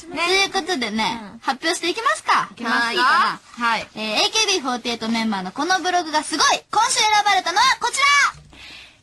しまということでね、発表していきますか。いきますか。はい。えー、AKB48 メンバーのこのブログがすごい今週選ばれたのはこち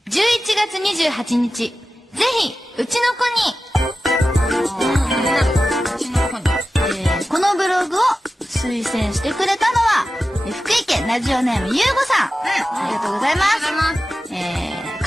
11月28日、ぜひ、うちの子に。えー、このブログを推薦してくれたのは、えー福井県ラジオネームゆうごさん。ありがとうございます。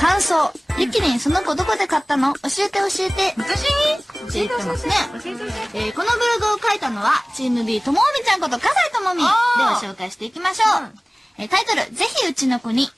感想。ゆきりん、その子どこで買ったの？教えて教えて。私に？教えてますね。教えこのブログを書いたのは、チーム B ともみちゃんこと、笠井ともみ。であはー紹介していきましょう。えータイトル、ぜひうちの子に。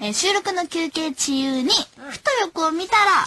えー収録の休憩中に、ふと横を見たら、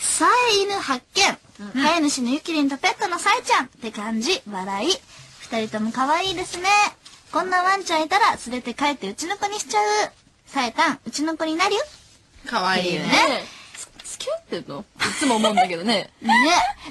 さえ犬発見。飼い主のゆきりんとペットのさえちゃんって感じ、笑い。二人とも可愛いですね。こんなワンちゃんいたら、連れて帰ってうちの子にしちゃう。さえたん、うちの子になるよ。かわいいよね。付き合ってんの？いつも思うんだけどね。ね。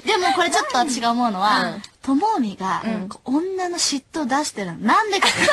でもこれちょっと私が思うのうはん、ともみが、女の嫉妬を出してるの。なんでかっていうと、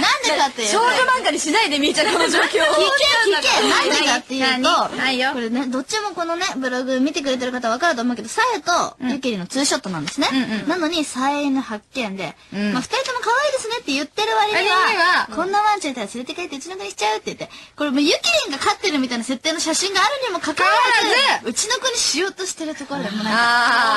なんでかっていうと、少女漫画にしないでみーちゃんこの状況を。聞け聞けなんでかっていうと、何ないよ。これね、どっちもこのね、ブログ見てくれてる方わかると思うけど、さえとゆきりのツーショットなんですね。なのに、さえ犬発見で、うん。まあ二人とも可愛いですねって言ってる割にはは、こんなワンちゃんいたら連れて帰ってうちの子にしちゃうって言って、これもうゆきりんが飼ってるみたいな設定の写真があるにもかかわらず、うちの子にしようとしてるところでもなんか、あ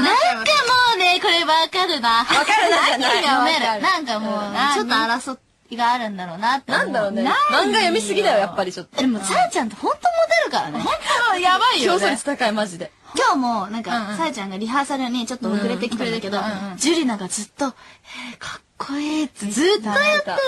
ーなんかもうね、これわかるな。わかるななんかもう、ちょっと争いがあるんだろうなって思う。なんだろうね。漫画読みすぎだよ、やっぱりちょっと。でも、さえちゃんって本当モデルからね。やばいよ、競争率高い、マジで。今日も、なんか、さえちゃんがリハーサルにちょっと遅れてきたんだけどジュリナがずっと、えー、かっこいいってずっと言っ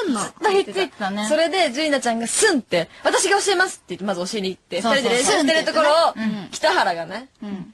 てんの。ずっと言ってたね。それで、ジュリナちゃんがスンって、私が教えますって言って、まず教えに行って、二人で練習してるところを北原がね、うん。って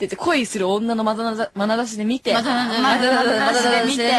言って恋する女のまなざまなざしで見て、まなざしで見て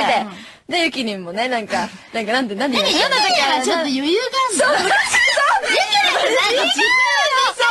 でゆきりんもね、なんか、なんかなんて、何でユキリンはちょっと余裕があるの？それでさ、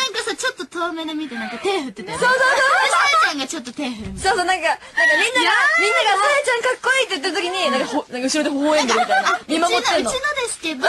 なんかさ、ちょっと遠目で見てなんか手振ってたよね。そうそうそう。さえちゃんがちょっと手振る。そうそう、なんか、なんかみんなが、みんなが、さえちゃんかっこいいって言ってる時に、なんかほ、なんか後ろで微笑んでるみたいな。見守ってんの。うちのうちのですけど。で、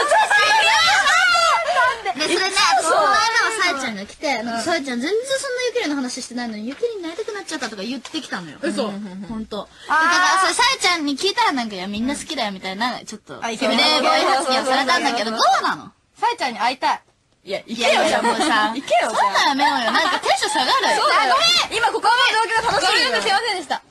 それね、この間はさえちゃんが来て、なんかさえちゃん全然そんなゆきりんの話してないのに、ゆきりんになりたくなっちゃったとか言ってきたのよ。嘘ほんと。だから、さえちゃんに聞いたらなんか、いや、みんな好きだよみたいな、ちょっと、あイケメンボーイ発言をされたんだけど、どうなの？さえちゃんに会いたい。いや、行いやいやいや、もうさ、行けよ、そんなんやめようよ。なんかテンション下がる。そうだよ。今ここの状況が楽しいよ。ごめんすいませんでした。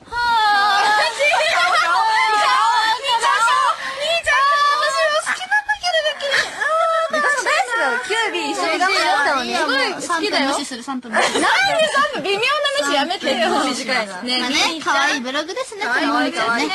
好きだよ。3分無視する、3分無視する。なんでさ、微妙な飯やめてよ。短いな。まあね、可愛いブログですね、ともみちゃんね。